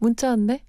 문자 왔네.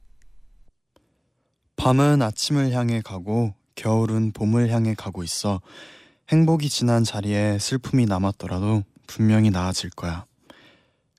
밤은 아침을 향해 가고 겨울은 봄을 향해 가고 있어 행복이 지난 자리에 슬픔이 남았더라도 분명히 나아질 거야.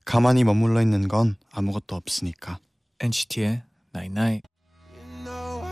가만히 머물러 있는 건 아무것도 없으니까. NCT의 Night Night. You know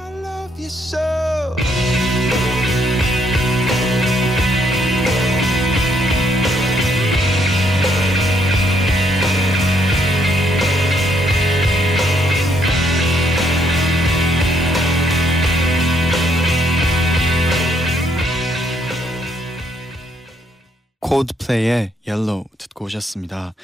콜드플레이의 Yellow 듣고 오셨습니다.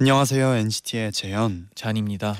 안녕하세요 NCT의 재현. 쟈니입니다.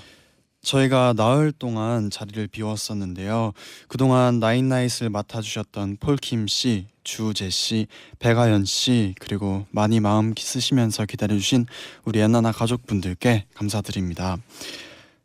저희가 나흘 동안 자리를 비웠었는데요. 그동안 나인나잇을 맡아주셨던 폴킴 씨, 주우재 씨, 백아연 씨 그리고 많이 마음 쓰시면서 기다려주신 우리 엔나나 가족분들께 감사드립니다.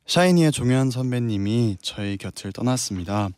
샤이니의 종현 선배님이 저희 곁을 떠났습니다.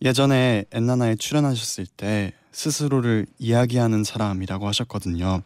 예전에 엔나나에 출연하셨을 때 스스로를 이야기하는 사람이라고 하셨거든요.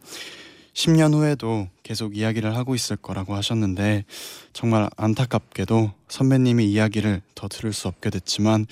10년 후에도 계속 이야기를 하고 있을 거라고 하셨는데 정말 안타깝게도 선배님이 이야기를 더 들을 수 없게 됐지만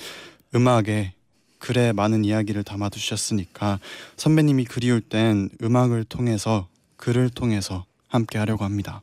음악에 글에 많은 이야기를 담아두셨으니까 선배님이 그리울 땐 음악을 통해서 글을 통해서 함께 하려고 합니다.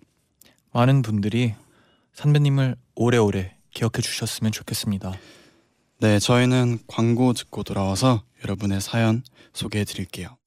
많은 분들이 선배님을 오래오래 기억해 주셨으면 좋겠습니다. 네, 저희는 광고 듣고 돌아와서 여러분의 사연 소개해 드릴게요.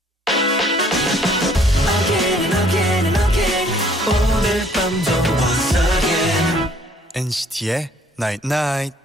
NCT의 Night Night.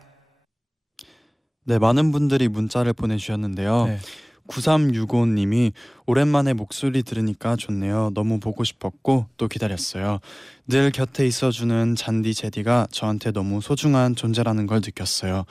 네, 많은 분들이 문자를 보내주셨는데요. 네. 9365님이 오랜만에 목소리 들으니까 좋네요. 너무 보고 싶었고 또 기다렸어요. 늘 곁에 있어주는 잔디 제디가 저한테 너무 소중한 존재라는 걸 느꼈어요.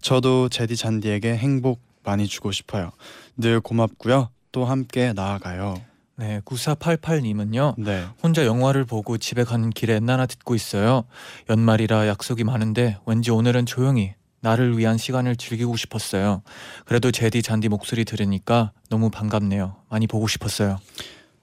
저도 제디 잔디에게 행복 많이 주고 싶어요. 늘 고맙고요. 또 함께 나아가요. 네, 9488님은요. 네. 혼자 영화를 보고 집에 가는 길에 엔나나 듣고 있어요. 연말이라 약속이 많은데 왠지 오늘은 조용히 나를 위한 시간을 즐기고 싶었어요. 그래도 제디 잔디 목소리 들으니까 너무 반갑네요. 많이 보고 싶었어요.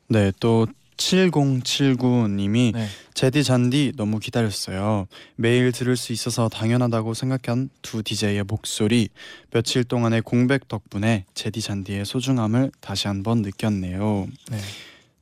네, 또 7079님이 네. 제디 잔디 너무 기다렸어요. 매일 들을 수 있어서 당연하다고 생각한 두 DJ의 목소리 며칠 동안의 공백 덕분에 제디 잔디의 소중함을 다시 한번 느꼈네요. 네.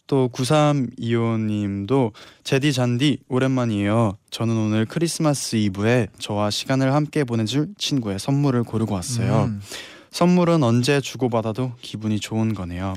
또 9325님도 제디 잔디 오랜만이에요. 저는 오늘 크리스마스 이브에 저와 시간을 함께 보내줄 친구의 선물을 고르고 왔어요. 음, 선물은 언제 주고받아도 기분이 좋은 거네요.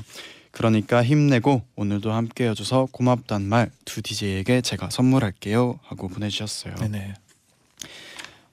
그러니까 힘내고 오늘도 함께 해줘서 고맙단 말 두 DJ에게 제가 선물할게요 하고 보내주셨어요. 네네.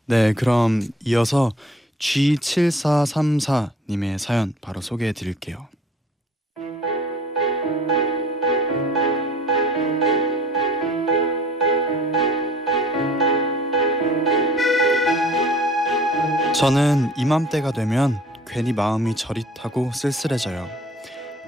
네, 그럼 이어서 G7434님의 사연 바로 소개해 드릴게요. 저는 이맘때가 되면 괜히 마음이 저릿하고 쓸쓸해져요.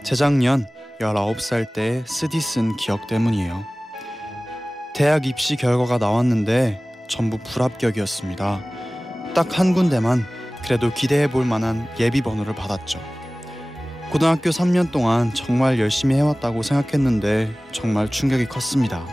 재작년 19살 때 쓰디 쓴 기억 때문이에요. 대학 입시 결과가 나왔는데 전부 불합격이었습니다. 딱 한 군데만 그래도 기대해 볼 만한 예비 번호를 받았죠. 고등학교 3년 동안 정말 열심히 해왔다고 생각했는데 정말 충격이 컸습니다.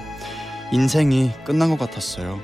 인생이 끝난 것 같았어요.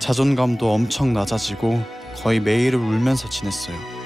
자존감도 엄청 낮아지고 거의 매일을 울면서 지냈어요.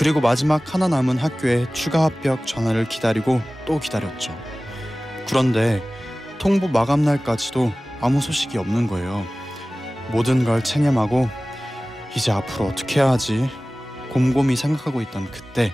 그리고 마지막 하나 남은 학교에 추가 합격 전화를 기다리고 또 기다렸죠. 그런데 통보 마감 날까지도 아무 소식이 없는 거예요. 모든 걸 체념하고 이제 앞으로 어떻게 해야 하지? 곰곰이 생각하고 있던 그때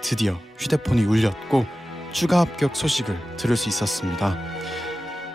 드디어 휴대폰이 울렸고 추가 합격 소식을 들을 수 있었습니다.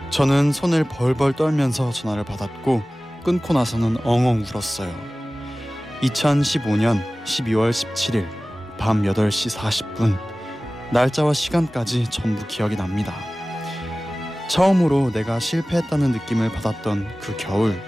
저는 손을 벌벌 떨면서 전화를 받았고 끊고 나서는 엉엉 울었어요. 2015년 12월 17일 밤 8시 40분 날짜와 시간까지 전부 기억이 납니다. 처음으로 내가 실패했다는 느낌을 받았던 그 겨울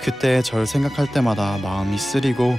그때 절 생각할 때마다 마음이 쓰리고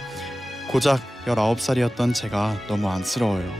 고작 19살이었던 제가 너무 안쓰러워요.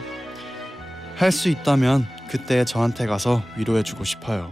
할 수 있다면 그때 저한테 가서 위로해주고 싶어요.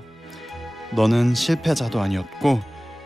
너는 실패자도 아니었고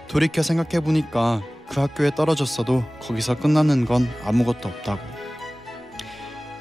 돌이켜 생각해보니까 그 학교에 떨어졌어도 거기서 끝나는 건 아무것도 없다고.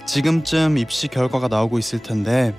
지금쯤 입시 결과가 나오고 있을 텐데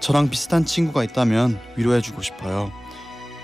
저랑 비슷한 친구가 있다면 위로해주고 싶어요.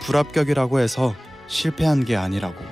불합격이라고 해서 실패한 게 아니라고.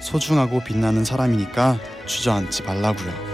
소중하고 빛나는 사람이니까 주저앉지 말라고요.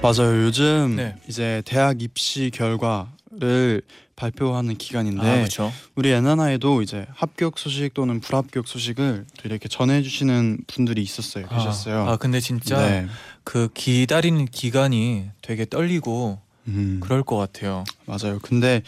맞아요. 요즘 네. 이제 대학 입시 결과를 발표하는 기간인데 아 그렇죠. 우리 엔나나에도 이제 합격 소식 또는 불합격 소식을 또 이렇게 전해주시는 분들이 있었어요. 계셨어요. 아, 아 근데 진짜 네. 그 기다리는 기간이 되게 떨리고 음, 그럴 것 같아요. 맞아요. 근데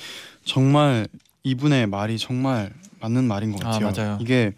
정말 이분의 말이 정말 맞는 말인 것 아, 같아요. 맞아요. 이게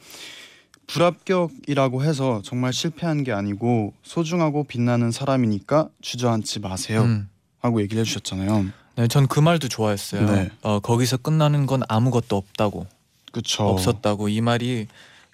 불합격이라고 해서 정말 실패한 게 아니고 소중하고 빛나는 사람이니까 주저앉지 마세요. 음. 하고 얘기를 해주셨잖아요. 네, 전 그 말도 좋아했어요. 네. 어, 거기서 끝나는 건 아무것도 없다고, 그쵸. 없었다고 이 말이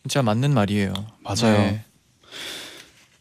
진짜 맞는 말이에요. 맞아요. 네.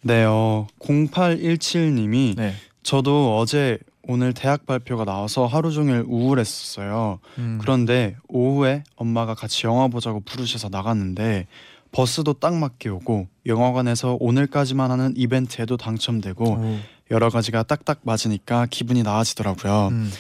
네, 어, 0817님이 네. 저도 어제 오늘 대학 발표가 나와서 하루 종일 우울했었어요. 음. 그런데 오후에 엄마가 같이 영화 보자고 부르셔서 나갔는데 버스도 딱 맞게 오고 영화관에서 오늘까지만 하는 이벤트에도 당첨되고 오. 여러 가지가 딱딱 맞으니까 기분이 나아지더라고요. 음.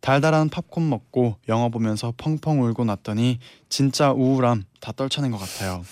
달달한 팝콘 먹고 영화 보면서 펑펑 울고 났더니 진짜 우울함 다 떨쳐낸 것 같아요.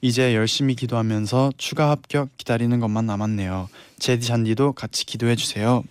이제 열심히 기도하면서 추가 합격 기다리는 것만 남았네요. 제디 잔디도 같이 기도해 주세요.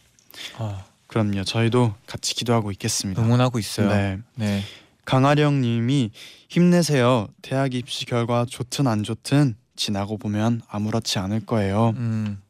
아, 그럼요. 저희도 같이 기도하고 있겠습니다. 응원하고 있어요. 네. 네. 강아령 님이 힘내세요. 대학 입시 결과 좋든 안 좋든 지나고 보면 아무렇지 않을 거예요. 음.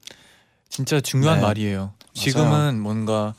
진짜 중요한 네. 말이에요. 지금은 뭔가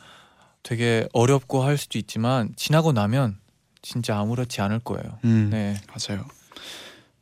되게 어렵고 할 수도 있지만 지나고 나면 진짜 아무렇지 않을 거예요. 음, 네. 맞아요.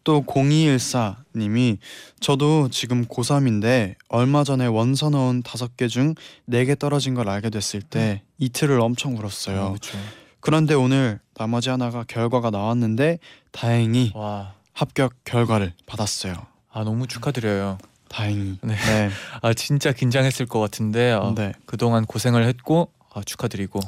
또 0214 님이 저도 지금 고3인데 얼마 전에 원서 넣은 다섯 개 중 네 개 떨어진 걸 알게 됐을 때 이틀을 엄청 울었어요. 어, 그렇죠. 그런데 오늘 나머지 하나가 결과가 나왔는데 다행히 와. 합격 결과를 받았어요. 아 너무 축하드려요. 다행히. 네. 네. 아 진짜 긴장했을 것 같은데 어, 네. 그동안 고생을 했고 아, 축하드리고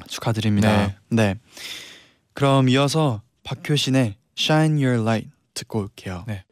축하드립니다. 네. 네. 그럼 이어서 박효신의 Shine Your Light 듣고 올게요. 네.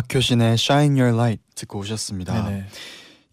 박효신의 Shine Your Light 듣고 오셨습니다. 네네.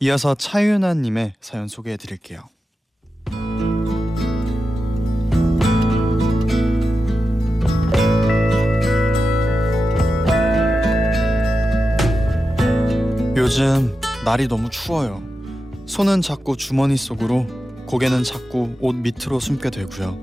이어서 차윤아님의 사연 소개해 드릴게요. 요즘 날이 너무 추워요. 손은 자꾸 주머니 속으로, 고개는 자꾸 옷 밑으로 숨게 되고요.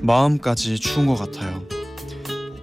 마음까지 추운 것 같아요.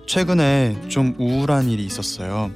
최근에 좀 우울한 일이 있었어요.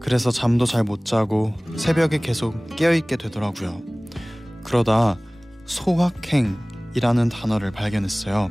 그래서 잠도 잘 못 자고 새벽에 계속 깨어 있게 되더라고요. 그러다 소확행이라는 단어를 발견했어요.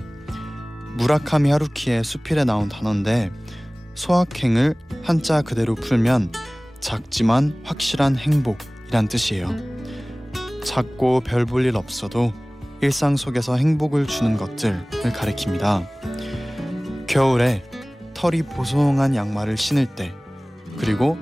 무라카미 하루키의 수필에 나온 단어인데 소확행을 한자 그대로 풀면 작지만 확실한 행복이란 뜻이에요. 작고 별 볼 일 없어도 일상 속에서 행복을 주는 것들을 가리킵니다. 겨울에 털이 보송한 양말을 신을 때 그리고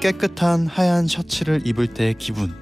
깨끗한 하얀 셔츠를 입을 때의 기분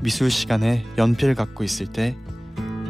미술 시간에 연필 갖고 있을 때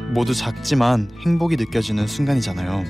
모두 작지만 행복이 느껴지는 순간이잖아요.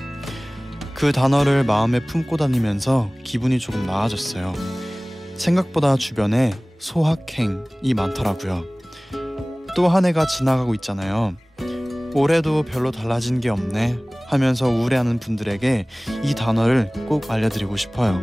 그 단어를 마음에 품고 다니면서 기분이 조금 나아졌어요. 생각보다 주변에 소확행이 많더라고요. 또 한 해가 지나가고 있잖아요. 올해도 별로 달라진 게 없네 하면서 우울해하는 분들에게 이 단어를 꼭 알려드리고 싶어요.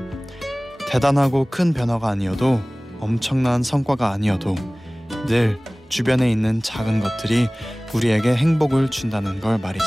대단하고 큰 변화가 아니어도 엄청난 성과가 아니어도 늘 주변에 있는 작은 것들이 우리에게 행복을 준다는 걸 말이죠.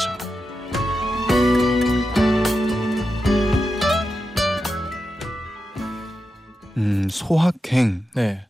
음, 소확행이라는 네.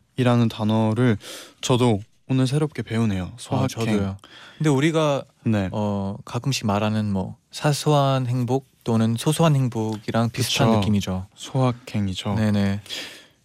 단어를 저도 오늘 새롭게 배우네요. 아, 소확행. 저도요. 근데 우리가 네. 어 가끔씩 말하는 뭐 사소한 행복 또는 소소한 행복이랑 비슷한 그쵸. 느낌이죠. 소확행이죠. 네. 네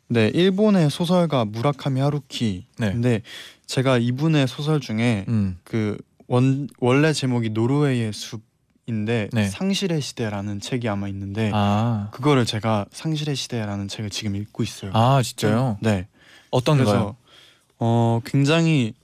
네. 일본의 소설가 무라카미 하루키. 네. 근데 제가 이분의 소설 중에 음. 그 원 원래 제목이 노르웨이의 숲인데 네. 상실의 시대라는 책이 아마 있는데 아. 그거를 제가 상실의 시대라는 책을 지금 읽고 있어요. 아 진짜요? 네. 어떤가요? 어 굉장히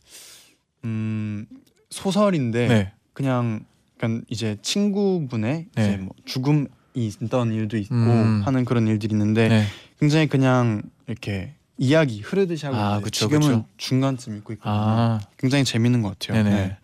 음 소설인데 네. 그냥 약간 이제 친구분의 네. 이제 뭐 죽음이 있던 일도 있고 음. 하는 그런 일들이 있는데 네. 굉장히 그냥 이렇게 이야기 흐르듯이 하고 아, 그쵸, 지금은 그쵸. 중간쯤 읽고 있거든요. 아. 굉장히 재밌는 것 같아요. 네네. 네.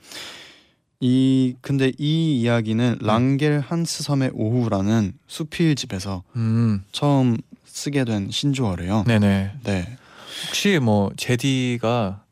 이 근데 이 이야기는 네. 랑겔 한스 섬의 오후라는 수필 집에서 음. 처음 쓰게 된 신조어래요. 네네. 네. 혹시 뭐 제디가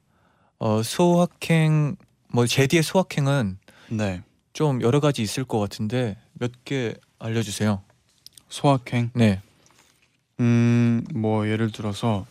어 소확행 뭐 제디의 소확행은 네. 좀 여러 가지 있을 것 같은데 몇 개 알려주세요. 소확행. 네. 음, 뭐 예를 들어서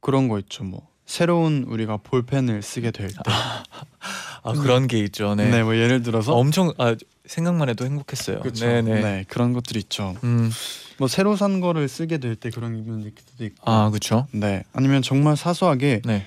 그런 거 있죠. 뭐 새로운 우리가 볼펜을 쓰게 될 때. 아 그런 게 있죠. 네. 네. 뭐 예를 들어서 엄청 아 생각만 해도 행복했어요. 그쵸. 네네. 네, 그런 것들 있죠. 음. 뭐 새로 산 거를 쓰게 될 때 그런 기분이 들 때도 있고. 아 그렇죠. 네. 아니면 정말 사소하게 네.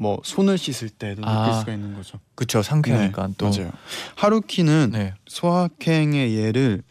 뭐 손을 씻을 때도 느낄 아, 수가 있는 거죠. 그렇죠. 상쾌하니까 네, 또. 맞아요. 하루키는 네. 소확행의 예를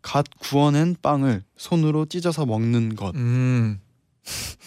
갓 구워낸 빵을 손으로 찢어서 먹는 것 음.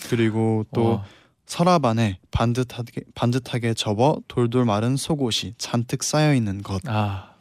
그리고 또 와. 서랍 안에 반듯하게 반듯하게 접어 돌돌 마른 속옷이 잔뜩 쌓여 있는 것 아.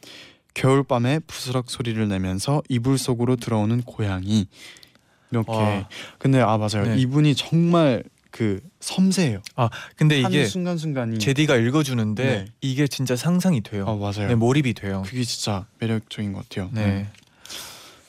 겨울밤에 부스럭 소리를 내면서 이불 속으로 들어오는 고양이 이렇게 와. 근데 아 맞아요 네. 이분이 정말 그 섬세해요 근데 한 이게 순간 순간이 제디가 읽어주는데 네. 이게 진짜 상상이 돼요. 아 맞아요 네, 몰입이 돼요. 그게 진짜 매력적인 것 같아요 네. 음.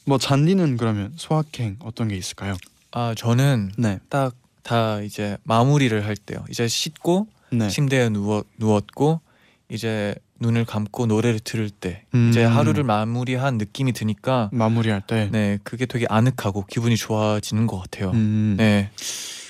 뭐 잔디는 그러면 소확행 어떤 게 있을까요 아 저는 네 딱 다 이제 마무리를 할 때요. 이제 씻고 네. 침대에 누워 누웠고 이제 눈을 감고 노래를 들을 때 음. 이제 하루를 마무리한 느낌이 드니까 마무리할 때 네 그게 되게 아늑하고 기분이 좋아지는 것 같아요. 음. 네.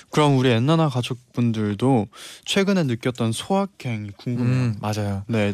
그럼 우리 엔나나 가족분들도 최근에 느꼈던 소확행이 궁금해요. 음 맞아요. 네,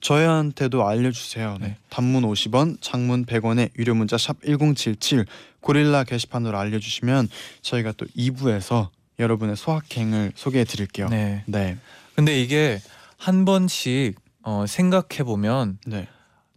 저희한테도 알려주세요. 네. 네. 단문 50원, 장문 100원에 유료 문자 샵 #1077 고릴라 게시판으로 알려주시면 저희가 또 2부에서 여러분의 소확행을 소개해드릴게요. 네. 네, 근데 이게 한 번씩 어, 생각해 보면 네,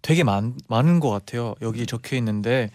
되게 많, 많은 것 같아요. 여기 적혀 있는데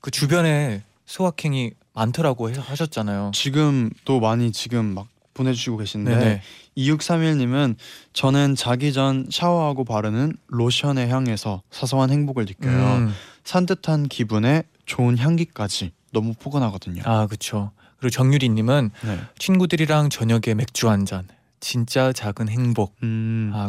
그 주변에 소확행이 많더라고 해- 하셨잖아요. 지금 또 많이 지금 막 보내주시고 계신데 네네. 2631님은 저는 자기 전 샤워하고 바르는 로션의 향에서 사소한 행복을 느껴요. 음, 산뜻한 기분에 좋은 향기까지 너무 포근하거든요. 아 그렇죠. 그리고 정유리님은 네. 친구들이랑 저녁에 맥주 한 잔. 진짜 작은 행복. 음, 아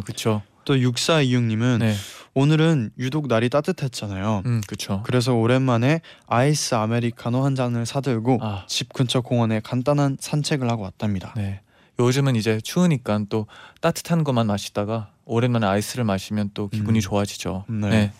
그렇죠. 또 6426님은 네. 오늘은 유독 날이 따뜻했잖아요. 음 그렇죠. 그래서 오랜만에 아이스 아메리카노 한 잔을 사들고 아 집 근처 공원에 간단한 산책을 하고 왔답니다. 네. 요즘은 이제 추우니까 또 따뜻한 것만 마시다가 오랜만에 아이스를 마시면 또 기분이 음. 좋아지죠. 네. 네.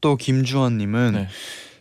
또 김주원님은 네.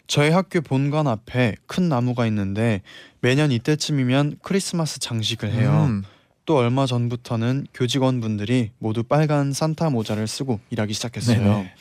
저희 학교 본관 앞에 큰 나무가 있는데 매년 이때쯤이면 크리스마스 장식을 해요. 음, 또 얼마 전부터는 교직원분들이 모두 빨간 산타 모자를 쓰고 일하기 시작했어요. 네네.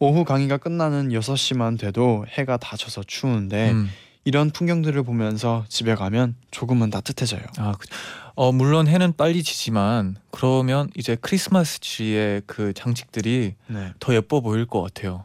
오후 강의가 끝나는 6시만 돼도 해가 다 져서 추운데 음. 이런 풍경들을 보면서 집에 가면 조금은 따뜻해져요. 아, 그, 어 물론 해는 빨리 지지만 그러면 이제 크리스마스 트리의 그 장식들이 네. 더 예뻐 보일 것 같아요.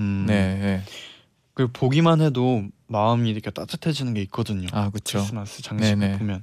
음. 네, 네. 그 보기만 해도 마음이 이렇게 따뜻해지는 게 있거든요. 아 그렇죠. 크리스마스 장식을 네네. 보면.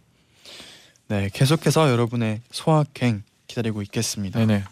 네, 계속해서 여러분의 소확행 기다리고 있겠습니다. 네네.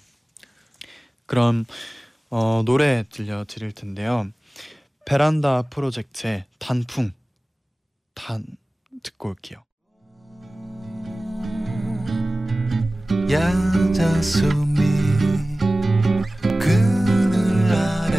그럼 어, 노래 들려 드릴 텐데요. 베란다 프로젝트의 단풍 단 듣고 올게요. 야자수미 그늘 아래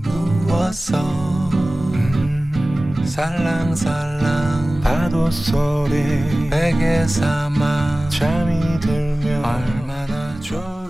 누워서 음, 살랑살랑 파도 소리. 베개 삼아 잠이 들면 얼마나 좋을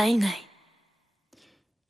night night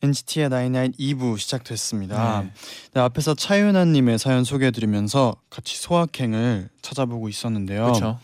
NCT의 night night 2부 시작됐습니다. 네. 네, 앞에서 차윤아님의 사연 소개해드리면서 같이 소확행을 찾아보고 있었는데요. 그렇죠.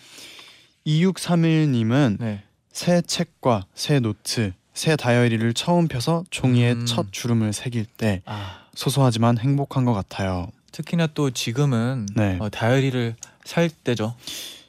2631님은 네. 새 책과 새 노트, 새 다이어리를 처음 펴서 종이에 음. 첫 주름을 새길 때 아 소소하지만 행복한 것 같아요. 특히나 또 지금은 네. 어, 다이어리를 살 때죠.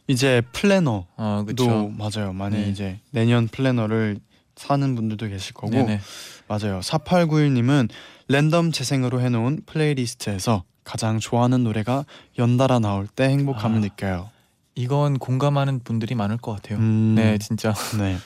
이제 플래너도 어. 맞아요. 많이 네. 이제 내년 플래너를 사는 분들도 계실 거고 네네. 맞아요. 4891님은 랜덤 재생으로 해놓은 플레이리스트에서 가장 좋아하는 노래가 연달아 나올 때 행복함을 아. 느껴요. 이건 공감하는 분들이 많을 것 같아요. 음, 네 진짜. 네.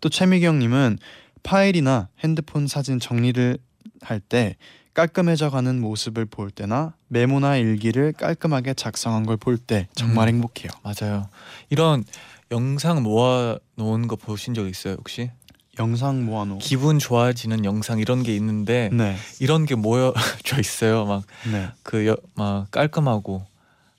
또 최미경님은 파일이나 핸드폰 사진 정리를 할 때 깔끔해져가는 모습을 볼 때나 메모나 일기를 깔끔하게 작성한 걸 볼 때 정말 음. 행복해요. 맞아요. 이런 영상 모아 놓은 거 보신 적 있어요 혹시? 영상 모아놓. 기분 좋아지는 영상 이런 게 있는데 네, 이런 게 모여져 있어요. 막 네. 그막 깔끔하고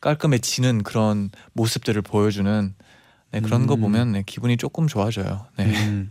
깔끔해지는 그런 모습들을 보여주는 네, 그런 거 음. 보면 네, 기분이 조금 좋아져요. 네. 음.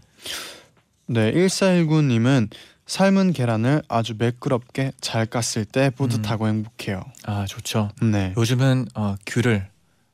네, 1419님은 삶은 계란을 아주 매끄럽게 잘 깠을 때 뿌듯하고 음. 행복해요. 아 좋죠. 네, 요즘은 어, 귤을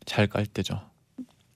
잘 깔 때죠.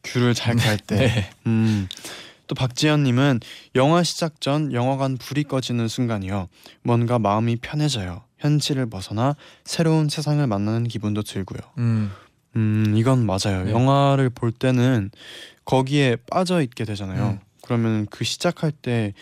귤을 잘 깔 때. 네. 음. 또 박지현님은 영화 시작 전 영화관 불이 꺼지는 순간이요. 뭔가 마음이 편해져요. 현실을 벗어나 새로운 세상을 만나는 기분도 들고요. 음, 음, 이건 맞아요. 네. 영화를 볼 때는 거기에 빠져 있게 되잖아요. 음. 그러면 그 시작할 때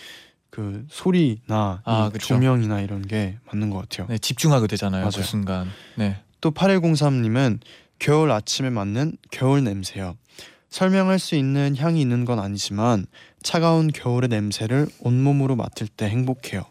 그 소리나 아. 조명이나 이런 게 맞는 것 같아요. 네, 집중하게 되잖아요. 그 맞아요. 순간. 네. 또 8103님은 겨울 아침에 맞는 겨울 냄새요. 설명할 수 있는 향이 있는 건 아니지만 차가운 겨울의 냄새를 온몸으로 맡을 때 행복해요.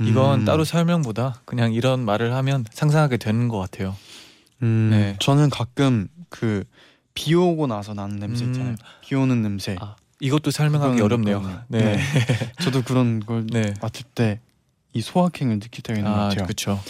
이건 음, 따로 설명보다 그냥 이런 말을 하면 상상하게 되는 것 같아요. 음, 네. 저는 가끔 그 비 오고 나서 나는 냄새 음. 있잖아요. 비 오는 냄새. 아, 이것도 설명하기 어렵네요. 네. 네. 저도 그런 걸 네. 맡을 때 이 소확행을 느낄 때가 있는 것 아, 같아요. 그렇죠.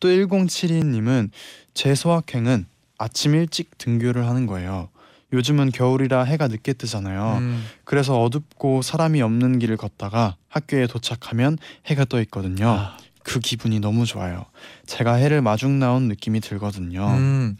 또 1072님은 제 소확행은 아침 일찍 등교를 하는 거예요. 요즘은 겨울이라 해가 늦게 뜨잖아요. 음, 그래서 어둡고 사람이 없는 길을 걷다가 학교에 도착하면 해가 떠 있거든요. 아, 그 기분이 너무 좋아요. 제가 해를 마중 나온 느낌이 들거든요. 음,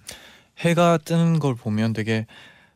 해가 뜨는 걸 보면 되게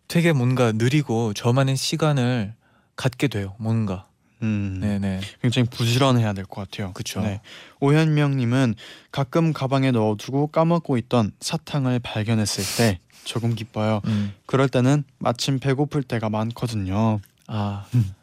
되게 뭔가 느리고 저만의 시간을 갖게 돼요. 뭔가. 음, 네네. 굉장히 부지런해야 될 것 같아요. 그쵸. 네. 오현명님은 가끔 가방에 넣어두고 까먹고 있던 사탕을 발견했을 때 조금 기뻐요. 음, 그럴 때는 마침 배고플 때가 많거든요. 아, 음.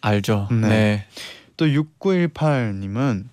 알죠. 네. 네. 또 6918님은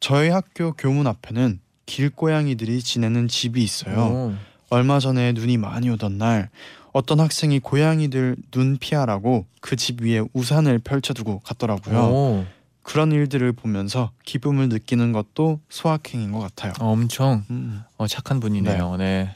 저희 학교 교문 앞에는 길고양이들이 지내는 집이 있어요. 오, 얼마 전에 눈이 많이 오던 날 어떤 학생이 고양이들 눈 피하라고 그 집 위에 우산을 펼쳐두고 갔더라고요. 오, 그런 일들을 보면서 기쁨을 느끼는 것도 소확행인 것 같아요. 엄청 음. 어, 착한 분이네요. 네.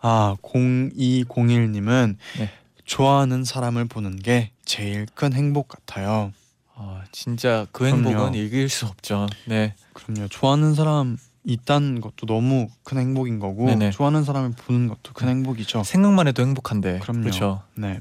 아 0201님은 네. 좋아하는 사람을 보는 게 제일 큰 행복 같아요. 아, 진짜 그 그럼요. 행복은 이길 수 없죠. 네. 그럼요. 좋아하는 사람 있다는 것도 너무 큰 행복인 거고 네네. 좋아하는 사람을 보는 것도 큰 행복이죠. 생각만 해도 행복한데. 그럼요. 그렇죠. 네.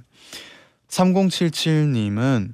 3077님은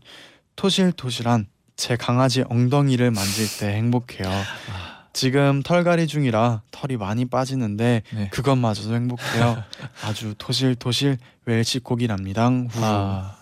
토실토실한 제 강아지 엉덩이를 만질 때 행복해요. 아, 지금 털갈이 중이라 털이 많이 빠지는데 네. 그것마저도 행복해요. 아주 토실토실 웰시고기랍니다. 후. 아,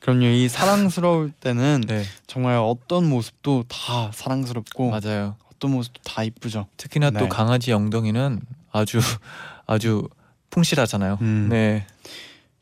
그럼요. 이 사랑스러울 때는 네. 정말 어떤 모습도 다 사랑스럽고 맞아요. 어떤 모습도 다 이쁘죠. 특히나 또 네. 강아지 엉덩이는 아주 아주 풍실하잖아요. 음. 네.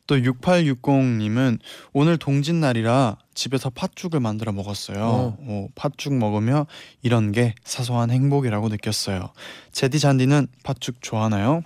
또 6860님은 오늘 동짓 날이라 집에서 팥죽을 만들어 먹었어요. 어. 어, 팥죽 먹으며 이런 게 사소한 행복이라고 느꼈어요. 제디 잔디는 팥죽 좋아하나요?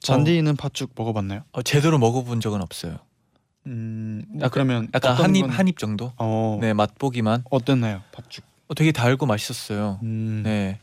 잔디는 팥죽 먹어봤나요? 어, 제대로 먹어본 적은 없어요. 음, 약간- 그러면 약간 어떤 한입 건- 한입 정도. 어, 네, 맛보기만. 어땠나요, 팥죽? 어, 되게 달고 맛있었어요. 음, 네,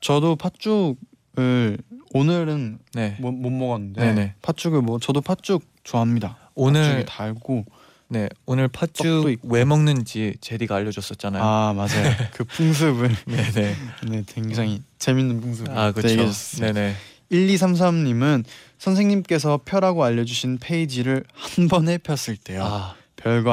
저도 팥죽을 오늘은 네. 못, 못 먹었는데 네네. 팥죽을 뭐 저도 팥죽 좋아합니다. 오늘 팥죽이 달고 네 오늘 팥죽. 왜 먹는지 제디가 알려줬었잖아요. 아 맞아요. 그 풍습을 네, 네. 네 굉장히 재밌는 풍습. 아 그렇죠. 네, 네. 1233님은 선생님께서 펴라고 알려주신 페이지를 한 번에 폈을 때요. 아 별거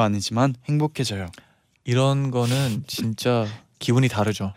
아니지만 행복해져요. 이런 거는 진짜 기분이 다르죠.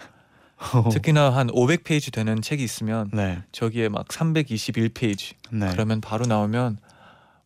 특히나 한 500페이지 되는 책이 있으면 네. 저기에 막 321페이지 네. 그러면 바로 나오면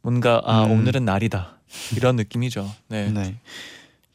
뭔가 아 음. 오늘은 날이다 이런 느낌이죠. 네. 네.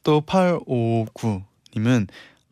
또 8559님은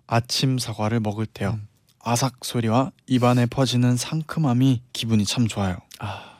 아침 사과를 먹을 때요. 음. 아삭 소리와 입안에 퍼지는 상큼함이 기분이 참 좋아요. 아,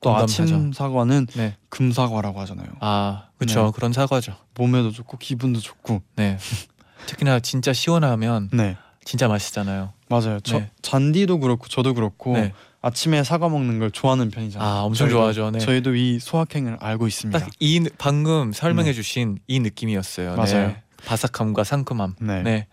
또 공감하죠. 아침 사과는 네. 금사과라고 하잖아요. 아 그렇죠. 네. 그런 사과죠. 몸에도 좋고 기분도 좋고. 네. 특히나 진짜 시원하면 네. 진짜 맛있잖아요. 맞아요. 저 네. 잔디도 그렇고 저도 그렇고 네. 아침에 사과 먹는 걸 좋아하는 편이잖아요. 아 엄청 저희도- 좋아하죠. 네. 저희도 이 소확행을 알고 있습니다. 딱 이 방금 설명해주신 이 느낌이었어요. 맞아요. 네. 바삭함과 상큼함. 네. 네.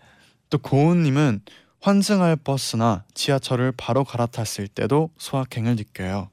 또 고은님은 환승할 버스나 지하철을 바로 갈아탔을 때도 소확행을 느껴요.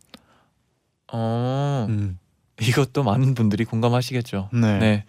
어 음. 이것도 많은 분들이 공감하시겠죠. 네.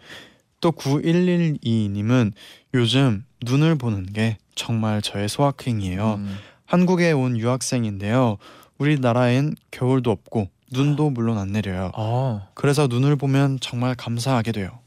네. 또 9112님은 요즘 눈을 보는 게 정말 저의 소확행이에요. 음, 한국에 온 유학생인데요. 우리나라엔 겨울도 없고 눈도 물론 안 내려요. 어. 그래서 눈을 보면 정말 감사하게 돼요.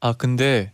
아 근데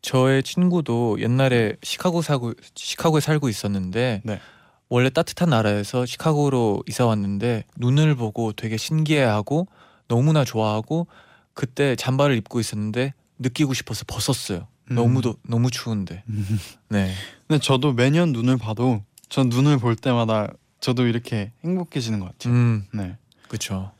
저의 친구도 옛날에 시카고 사고 시카고에 살고 있었는데 네. 원래 따뜻한 나라에서 시카고로 이사 왔는데 눈을 보고 되게 신기해하고 너무나 좋아하고 그때 잠바를 입고 있었는데 느끼고 싶어서 벗었어요. 음. 너무도 너무 추운데. 음. 네. 근데 저도 매년 눈을 봐도 전 눈을 볼 때마다 저도 이렇게 행복해지는 것 같아요. 음 네. 그렇죠.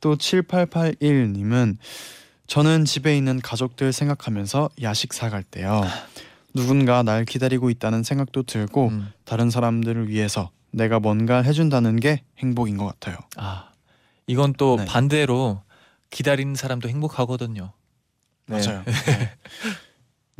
또 7881님은 저는 집에 있는 가족들 생각하면서 야식 사갈 때요. 누군가 날 기다리고 있다는 생각도 들고 음. 다른 사람들을 위해서 내가 뭔가 해준다는 게 행복인 것 같아요. 아 이건 또 네. 반대로 기다리는 사람도 행복하거든요. 네. 맞아요. 네.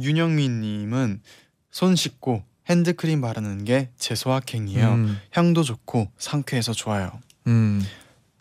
윤영민님은 손 씻고 핸드크림 바르는 게 제 소확행이에요. 음, 향도 좋고 상쾌해서 좋아요. 음.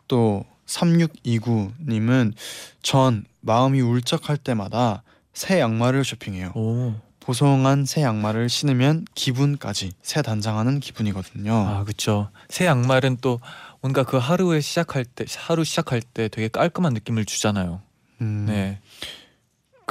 또 3629님은 전 마음이 울적할 때마다 새 양말을 쇼핑해요. 오. 보송한 새 양말을 신으면 기분까지 새 단장하는 기분이거든요. 아 그렇죠. 새 양말은 또 뭔가 그 하루에 시작할 때 하루 시작할 때 되게 깔끔한 느낌을 주잖아요. 음, 네.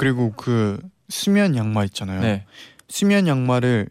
그리고 그 수면 양말 있잖아요. 네. 수면 양말을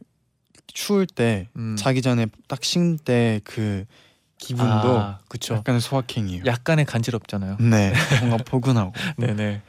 추울 때 음. 자기 전에 딱 신 때 그 기분도 아, 그렇죠. 약간의 소확행이에요. 약간의 간지럽잖아요. 네, 뭔가 포근하고. 네네.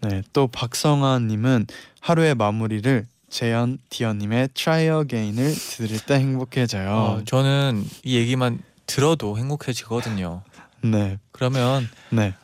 네, 또 박성아님은 하루의 마무리를 재현 디언님의 Try Again을 들을 때 행복해져요. 어, 저는 이 얘기만 들어도 행복해지거든요. 네, 그러면 네.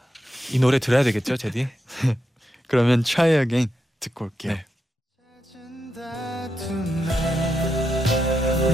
이 노래 들어야 되겠죠, 제디? 그러면 Try Again 듣고 올게요. 네.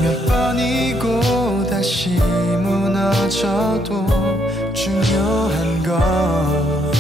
몇 번이고 다시 무너져도 중요한 건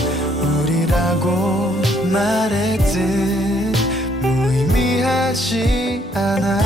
우리라고 말했듯 무의미하지 않아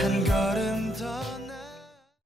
한 걸음 더 나.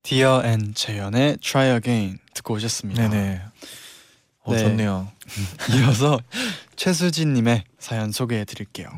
d.ear and 재현의 Try Again 듣고 오셨습니다. 네네. 어, 네. 좋네요. 이어서 최수진님의 사연 소개해 드릴게요.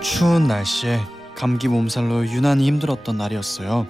추운 날씨에 감기 몸살로 유난히 힘들었던 날이었어요.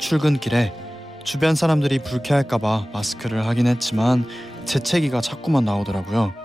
출근길에 주변 사람들이 불쾌할까봐 마스크를 하긴 했지만 재채기가 자꾸만 나오더라고요.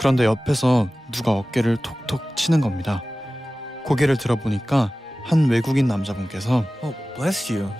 그런데 옆에서 누가 어깨를 톡톡 치는 겁니다. 고개를 들어보니까 한 외국인 남자분께서 어, bless you.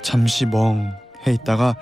잠시 멍해 있다가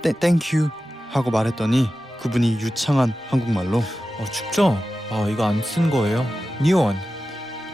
thank, thank you 하고 말했더니 그분이 유창한 한국말로 어, 춥죠? 아, 이거 안 쓴 거예요? 니온.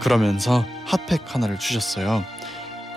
그러면서 핫팩 하나를 주셨어요.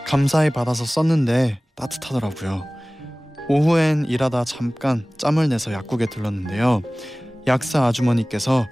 감사히 받아서 썼는데 따뜻하더라고요. 오후엔 일하다 잠깐 짬을 내서 약국에 들렀는데요. 약사 아주머니께서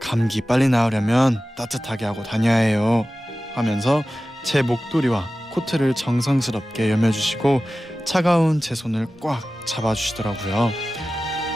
감기 빨리 나으려면 따뜻하게 하고 다녀야 해요. 하면서 제 목도리와 코트를 정성스럽게 여며주시고 차가운 제 손을 꽉 잡아주시더라고요.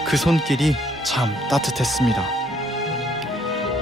그 손길이 참 따뜻했습니다.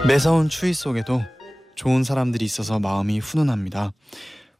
매서운 추위 속에도 좋은 사람들이 있어서 마음이 훈훈합니다.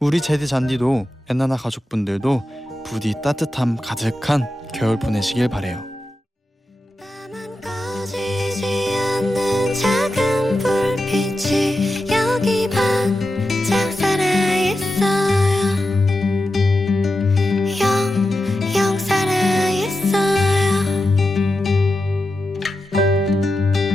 우리 제디 잔디도 엔나나 가족분들도 부디 따뜻함 가득한 겨울 보내시길 바래요.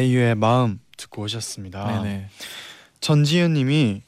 아이유의 마음 듣고 오셨습니다. 네네. 전지현님이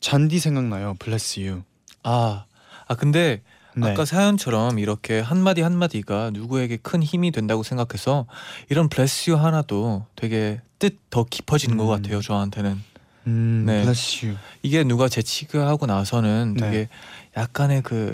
쟈디 생각나요. Bless you. 아, 아 근데 네. 아까 사연처럼 이렇게 한 마디 한 마디가 누구에게 큰 힘이 된다고 생각해서 이런 bless you 하나도 되게 뜻 더 깊어지는 것 음. 같아요. 저한테는 음, 네. Bless you. 이게 누가 재채기 하고 나서는 네. 되게 약간의 그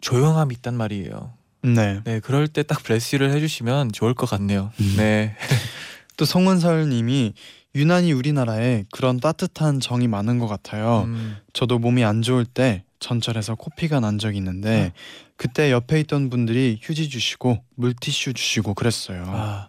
조용함이 있단 말이에요. 네. 네, 그럴 때 딱 블레스 유를 해주시면 좋을 것 같네요. 음. 네, 또 성은설님이 유난히 우리나라에 그런 따뜻한 정이 많은 것 같아요. 음, 저도 몸이 안 좋을 때 전철에서 코피가 난 적이 있는데 그때 옆에 있던 분들이 휴지 주시고 물티슈 주시고 그랬어요. 아,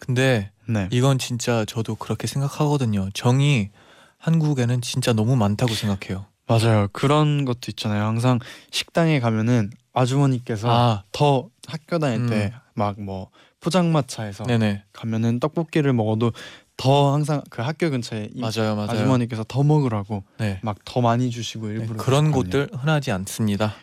근데 네. 이건 진짜 저도 그렇게 생각하거든요. 정이 한국에는 진짜 너무 많다고 생각해요. 맞아요. 그런 것도 있잖아요. 항상 식당에 가면은 아주머니께서 아, 더 학교 다닐 음. 때막뭐 포장마차에서 네네, 가면은 떡볶이를 먹어도 더 항상 그 학교 근처에 이 맞아요, 맞아요. 아주머니께서 더 먹으라고 네. 막 더 많이 주시고 네, 일부러 그런 그랬거든요. 곳들 흔하지 않습니다.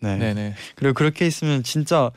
네. 네, 네, 그리고 그렇게 있으면 진짜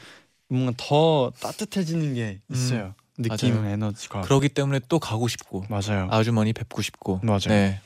뭔가 더 따뜻해지는 게 있어요. 느낌 음. 맞아요. 에너지가 그러기 때문에 또 가고 싶고 맞아요. 아주머니 뵙고 싶고. 맞아요. 네,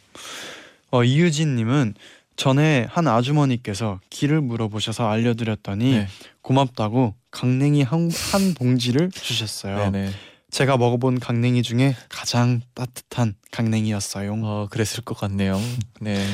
어, 이유진님은 전에 한 아주머니께서 길을 물어보셔서 알려드렸더니 네, 고맙다고 강냉이 한, 한 봉지를 주셨어요. 네, 네. 제가 먹어본 강냉이 중에 가장 따뜻한 강냉이였어요. 어, 그랬을 것 같네요. 네,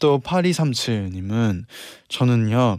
또 8237님은 저는요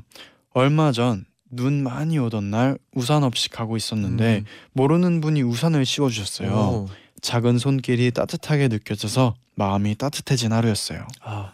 얼마 전 눈 많이 오던 날 우산 없이 가고 있었는데 음, 모르는 분이 우산을 씌워주셨어요. 오, 작은 손길이 따뜻하게 느껴져서 마음이 따뜻해진 하루였어요. 아,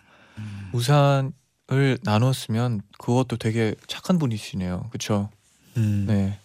우산 을 나눴으면 그것도 되게 착한 분이시네요. 그렇죠? 음. 네.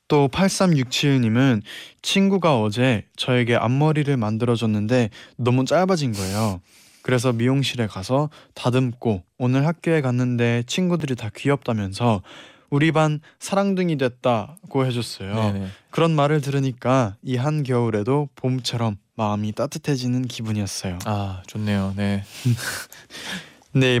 또 8367님은 친구가 어제 저에게 앞머리를 만들어줬는데 너무 짧아진 거예요. 그래서 미용실에 가서 다듬고 오늘 학교에 갔는데 친구들이 다 귀엽다면서 우리 반 사랑둥이 됐다고 해줬어요. 네네. 그런 말을 들으니까 이 한 겨울에도 봄처럼 마음이 따뜻해지는 기분이었어요. 아 좋네요. 네. 근데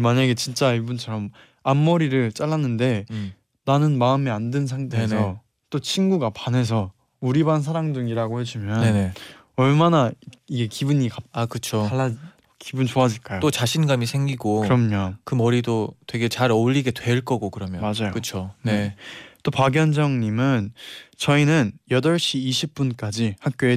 만약에 진짜 이분처럼 앞머리를 잘랐는데 음. 나는 마음에 안 든 상태에서 네네. 또 친구가 반해서 우리 반 사랑둥이라고 해주면 네네. 얼마나 이게 기분이 갑- 아 그쵸. 달라 기분 좋아질까요? 또 자신감이 생기고 그럼요. 그 머리도 되게 잘 어울리게 될 거고 그러면. 맞아요. 그쵸. 네. 네. 또 박연정님은 저희는 8시 20분까지 학교에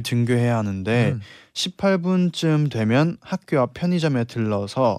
등교해야 하는데 음. 18분쯤 되면 학교 앞 편의점에 들러서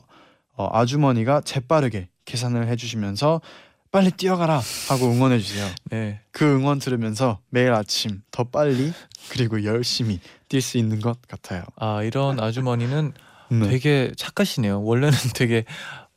어, 아주머니가 재빠르게 계산을 해주시면서 빨리 뛰어가라 하고 응원해 주세요. 네. 그 응원 들으면서 매일 아침 더 빨리 그리고 열심히 뛸 수 있는 것 같아요. 아 이런 아주머니는 네. 되게 착하시네요. 원래는 되게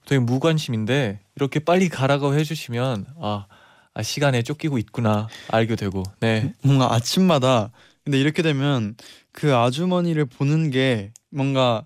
되게 무관심인데 이렇게 빨리 가라고 해주시면 아, 아 시간에 쫓기고 있구나 알게 되고. 네. 뭔가 아침마다 근데 이렇게 되면 그 아주머니를 보는 게 뭔가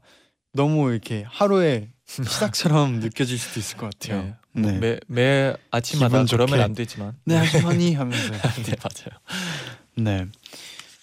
너무 이렇게 하루의 시작처럼 느껴질 수도 있을 것 같아요. 네. 네. 매, 매 아침마다. 그러면 안 되지만. 네 아주머니 하면서 네 맞아요. 네.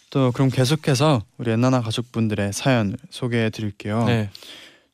또 그럼 계속해서 우리 엔나나 가족분들의 사연 소개해 드릴게요. 네.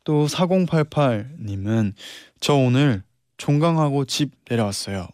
또 4088 님은 저 오늘 종강하고 집 내려왔어요.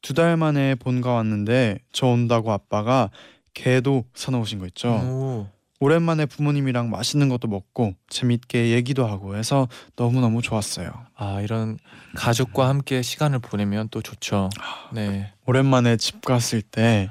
두 달 만에 본가 왔는데 저 온다고 아빠가 게도 사놓으신 거 있죠. 오. 오랜만에 부모님이랑 맛있는 것도 먹고 재밌게 얘기도 하고 해서 너무너무 좋았어요. 아 이런 가족과 함께 시간을 보내면 또 좋죠. 네. 오랜만에 집 갔을 때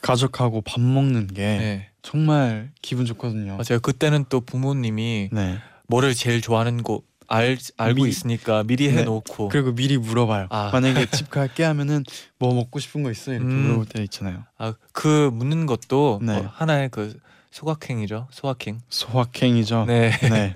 가족하고 밥 먹는 게 네. 정말 기분 좋거든요. 맞아요. 그때는 또 부모님이 네. 뭐를 제일 좋아하는 거 알, 알고 미- 있으니까 미리 네. 해놓고 그리고 미리 물어봐요. 아. 만약에 집 갈게 하면은 뭐 먹고 싶은 거 있어 이렇게 음. 물어볼 때 있잖아요. 아, 그 묻는 것도 네. 어, 하나의 그 소확행이죠. 소확행. 소확행이죠. 네. 네.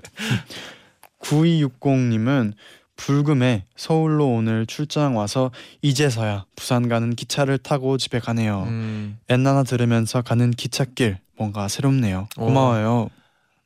9260님은 불금에 서울로 오늘 출장 와서 이제서야 부산 가는 기차를 타고 집에 가네요. 음, 엔나나 들으면서 가는 기찻길 뭔가 새롭네요. 오. 고마워요.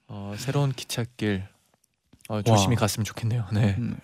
어, 새로운 기찻길 어, 조심히 와. 갔으면 좋겠네요. 네. 음.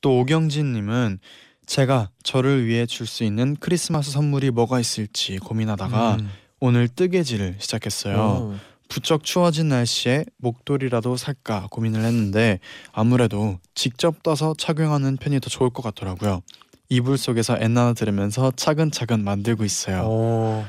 또 오경진님은 제가 저를 위해 줄 수 있는 크리스마스 선물이 뭐가 있을지 고민하다가 음. 오늘 뜨개질을 시작했어요. 오. 부쩍 추워진 날씨에 목도리라도 살까 고민을 했는데 아무래도 직접 떠서 착용하는 편이 더 좋을 것 같더라고요. 이불 속에서 엔나나 들으면서 차근차근 만들고 어. 있어요. 오.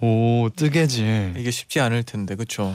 오 뜨개질. 이게 쉽지 않을 텐데, 그렇죠?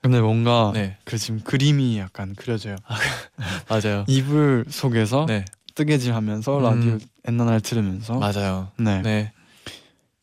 근데 뭔가 네, 그 지금 그림이 약간 그려져요. 맞아요. 이불 속에서 네, 뜨개질 하면서 음. 라디오 엔나나를 들으면서 맞아요. 네. 네,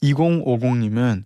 2050님은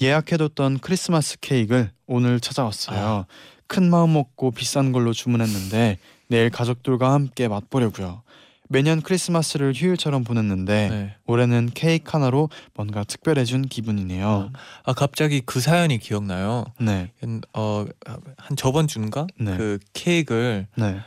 예약해뒀던 크리스마스 케이크를 오늘 찾아왔어요. 큰 마음 먹고 비싼 걸로 주문했는데 내일 가족들과 함께 맛보려고요. 매년 크리스마스를 휴일처럼 보냈는데 네. 올해는 케이크 하나로 뭔가 특별해준 기분이네요. 아 갑자기 그 사연이 기억나요. 네, 어한 저번 주인가 네. 그 케이크를 네,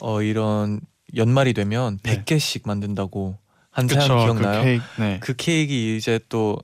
어 이런 연말이 되면 네. 100개씩 만든다고 한 그쵸. 사연 기억나요? 그 케이크, 네, 그 케이크 이제 또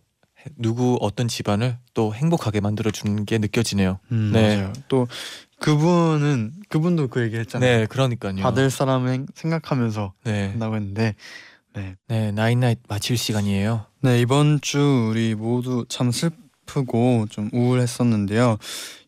누구 어떤 집안을 또 행복하게 만들어 주는 게 느껴지네요. 음, 네. 맞아요. 또 그분은 그분도 그 얘기했잖아요. 네, 그러니까요. 받을 사람을 행- 생각하면서 네, 한다고 했는데, 네, 네, 나인나잇 마칠 시간이에요. 네 이번 주 우리 모두 참 슬프고 좀 우울했었는데요.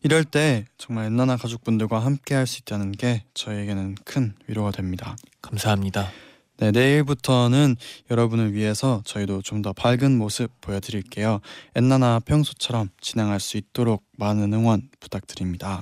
이럴 때 정말 엔나나 가족분들과 함께 할 수 있다는 게 저에게는 큰 위로가 됩니다. 감사합니다. 네 내일부터는 여러분을 위해서 저희도 좀 더 밝은 모습 보여드릴게요. 엔나나 평소처럼 진행할 수 있도록 많은 응원 부탁드립니다.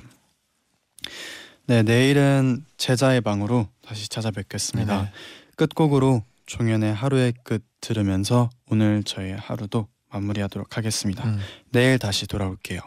네 내일은 제자의 방으로 다시 찾아뵙겠습니다. 네. 끝곡으로 종현의 하루의 끝 들으면서 오늘 저의 하루도 마무리하도록 하겠습니다. 음. 내일 다시 돌아올게요.